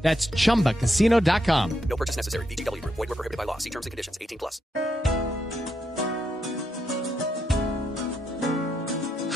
That's chumbacasino.com. No purchase necessary. VGW Group. Void were prohibited by law. See terms and conditions. 18 plus.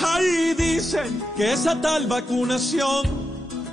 Ahí dicen que esa tal vacunación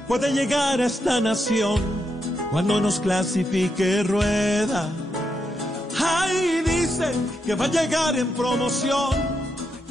puede llegar a esta nación cuando nos clasifique rueda. Ahí dicen que va a llegar en promoción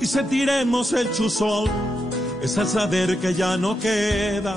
y sentiremos el chuzón. Es al saber que ya no queda.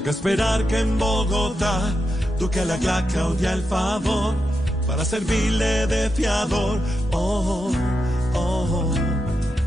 Toca esperar que en Bogotá toque a la claca o al favor para servirle de fiador. Oh, oh,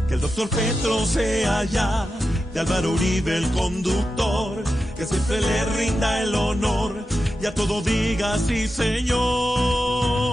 que el doctor Petro sea ya de Álvaro Uribe el conductor, que siempre le rinda el honor y a todo diga sí señor.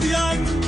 Vivimos